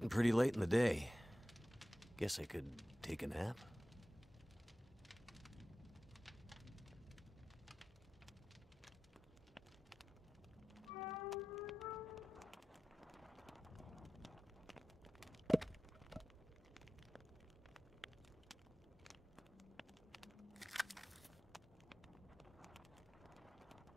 Getting pretty late in the day. Guess I could take a nap?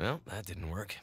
Well, that didn't work.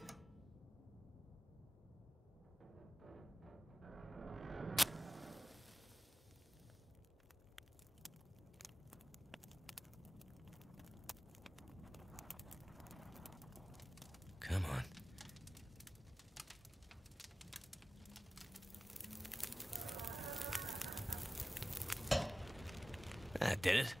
Did it.